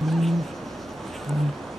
Hum, hum.